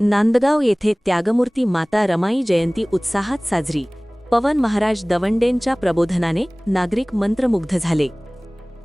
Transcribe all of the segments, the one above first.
नांदगाव येथे त्यागमूर्ती माता रमाई जयंती उत्साहात साजरी. पवन महाराज दवंडेंच्या प्रबोधनाने नागरिक मंत्रमुग्ध झाले.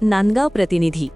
नांदगाव प्रतिनिधी.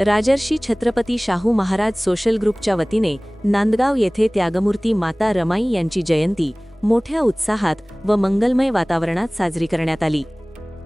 राजर्षी छत्रपती शाहू महाराज सोशल ग्रुपच्या वतीने नांदगाव येथे त्यागमूर्ती माता रमाई यांची जयंती मोठ्या उत्साहात व मंगलमय वातावरणात साजरी करण्यात आली.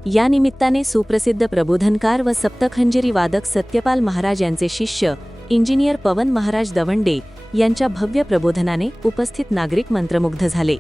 या निमित्ताने सुप्रसिद्ध प्रबोधनकार व सप्तखंजिरी वादक सत्यपाल महाराज यांचे शिष्य इंजिनियर पवन महाराज दवंडे यांच्या भव्य प्रबोधनाने उपस्थित नागरिक मंत्रमुग्ध झाले.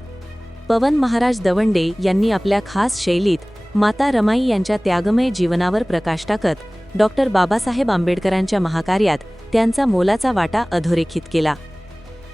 पवन महाराज दवंडे यांनी आपल्या खास शैलीत माता रमाई यांच्या त्यागमय जीवनावर प्रकाश टाकत डॉक्टर बाबासाहेब आंबेडकरांच्या महाकार्यात त्यांचा मोलाचा वाटा अधोरेखित केला.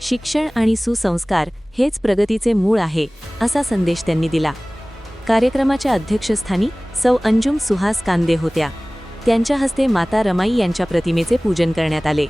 शिक्षण आणि सुसंस्कार हेच प्रगतीचे मूळ आहे असा संदेश त्यांनी दिला. कार्यक्रमाच्या अध्यक्षस्थानी सौ अंजुम सुहास कांदे होत्या. त्यांच्या हस्ते माता रमाई यांच्या प्रतिमेचे पूजन करण्यात आले.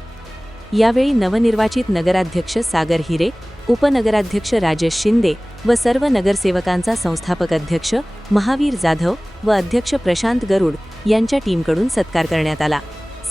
यावेळी नवनिर्वाचित नगराध्यक्ष सागर हिरे उपनगराध्यक्ष राजेश शिंदे व सर्व नगरसेवकांचा संस्थापक अध्यक्ष महावीर जाधव व अध्यक्ष प्रशांत गरुड यांच्या टीमकडून सत्कार करण्यात आला.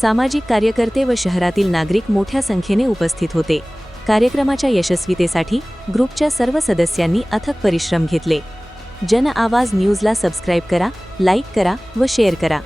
सामाजिक कार्यकर्ते व शहरातील नागरिक मोठ्या संख्येने उपस्थित होते. कार्यक्रमाच्या यशस्वीतेसाठी ग्रुपच्या सर्व सदस्यांनी अथक परिश्रम घेतले. जन आवाज न्यूजला सबस्क्राईब करा लाईक करा व शेअर करा.